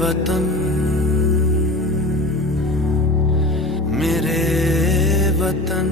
वतन मेरे वतन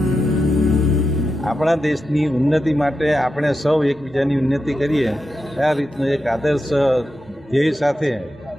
આપણા દેશની ઉન્નતિ માટે આપણે સૌ એકબીજાની ઉન્નતિ કરીએ આ રીતનું એક આદર્શ ધ્યેય સાથે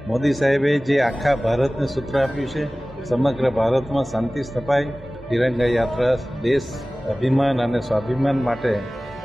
મોદી સાહેબે જે આખા ભારતને સૂત્ર આપ્યું છે સમગ્ર ભારતમાં શાંતિ સ્થપાય તિરંગા યાત્રા દેશ અભિમાન અને સ્વાભિમાન માટે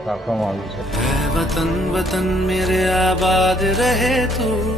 રાખવામાં આવ્યું છે है वतन वतन मेरे आबाद रहे तू है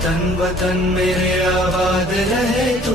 वतन वतन मेरे आबाद रहे तू